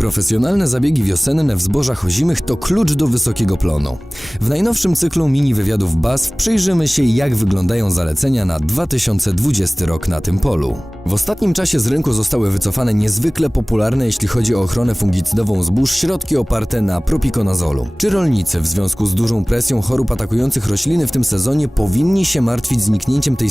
Profesjonalne zabiegi wiosenne w zbożach ozimych to klucz do wysokiego plonu. W najnowszym cyklu mini wywiadów BASF przyjrzymy się, jak wyglądają zalecenia na 2020 rok na tym polu. W ostatnim czasie z rynku zostały wycofane niezwykle popularne, jeśli chodzi o ochronę fungicydową zbóż, środki oparte na propikonazolu. Czy rolnicy w związku z dużą presją chorób atakujących rośliny w tym sezonie powinni się martwić zniknięciem tej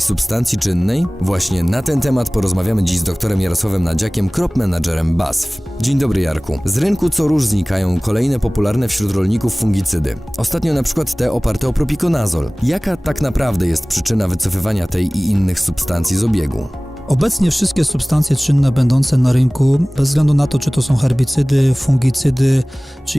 substancji czynnej? Właśnie na ten temat porozmawiamy dziś z doktorem Jarosławem Nadziakiem, crop managerem BASF. Dzień dobry Jarku. Z rynku co róż znikają kolejne popularne wśród rolników fungicydy. Ostatnio na przykład te oparte o propikonazol. Jaka tak naprawdę jest przyczyna wycofywania tej i innych substancji z obiegu? Obecnie wszystkie substancje czynne będące na rynku, bez względu na to, czy to są herbicydy, fungicydy czy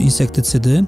insektycydy,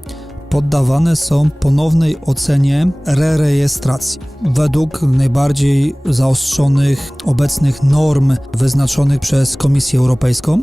poddawane są ponownej ocenie re-rejestracji. Według najbardziej zaostrzonych obecnych norm wyznaczonych przez Komisję Europejską.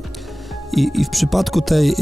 I, I w przypadku tej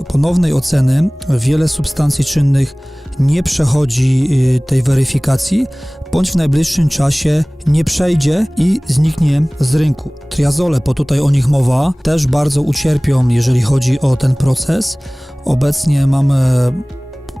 y, ponownej oceny wiele substancji czynnych nie przechodzi y, tej weryfikacji, bądź w najbliższym czasie nie przejdzie i zniknie z rynku. Triazole, bo tutaj o nich mowa, też bardzo ucierpią, jeżeli chodzi o ten proces. Obecnie mamy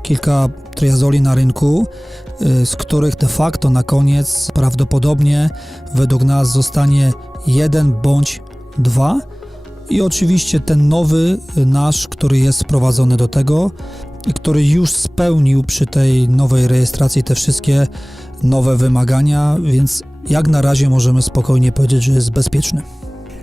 kilka triazoli na rynku, y, z których de facto na koniec prawdopodobnie według nas zostanie jeden bądź dwa. I oczywiście ten nowy nasz, który jest wprowadzony do tego, który już spełnił przy tej nowej rejestracji te wszystkie nowe wymagania, więc jak na razie możemy spokojnie powiedzieć, że jest bezpieczny.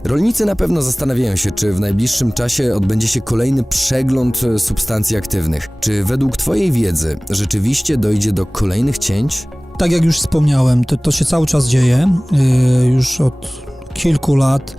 Rolnicy na pewno zastanawiają się, czy w najbliższym czasie odbędzie się kolejny przegląd e, substancji aktywnych. Czy według Twojej wiedzy rzeczywiście dojdzie do kolejnych cięć? Tak jak już wspomniałem, to, to się cały czas dzieje. Yy, już od kilku lat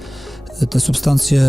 te substancje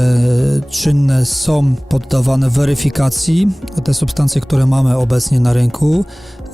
czynne są poddawane weryfikacji. Te substancje, które mamy obecnie na rynku,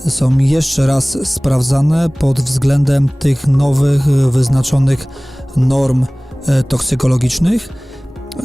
są jeszcze raz sprawdzane pod względem tych nowych, wyznaczonych norm y, toksykologicznych.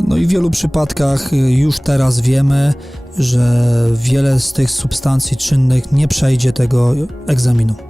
No i w wielu przypadkach już teraz wiemy, że wiele z tych substancji czynnych nie przejdzie tego egzaminu.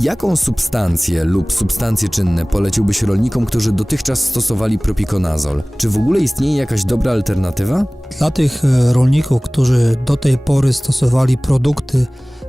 Jaką substancję lub substancje czynne poleciłbyś rolnikom, którzy dotychczas stosowali propikonazol? Czy w ogóle istnieje jakaś dobra alternatywa? Dla tych e, rolników, którzy do tej pory stosowali produkty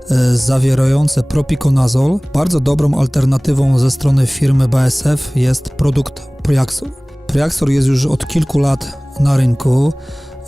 e, zawierające propikonazol, bardzo dobrą alternatywą ze strony firmy BASF jest produkt Priaxor. Priaxor jest już od kilku lat na rynku.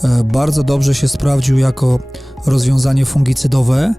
e, Bardzo dobrze się sprawdził jako rozwiązanie fungicydowe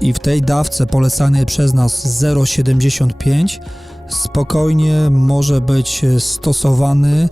i w tej dawce polecanej przez nas 0,75 spokojnie może być stosowany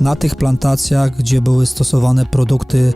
na tych plantacjach, gdzie były stosowane produkty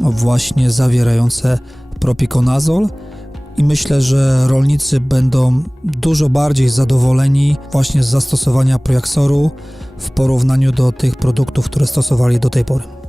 właśnie zawierające propikonazol i myślę, że rolnicy będą dużo bardziej zadowoleni właśnie z zastosowania Projaxoru w porównaniu do tych produktów, które stosowali do tej pory.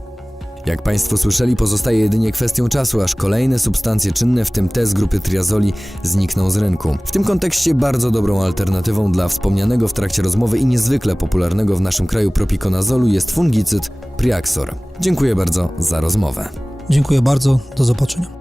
Jak Państwo słyszeli, pozostaje jedynie kwestią czasu, aż kolejne substancje czynne, w tym te z grupy triazoli, znikną z rynku. W tym kontekście bardzo dobrą alternatywą dla wspomnianego w trakcie rozmowy i niezwykle popularnego w naszym kraju propikonazolu jest fungicyd Priaxor. Dziękuję bardzo za rozmowę. Dziękuję bardzo, do zobaczenia.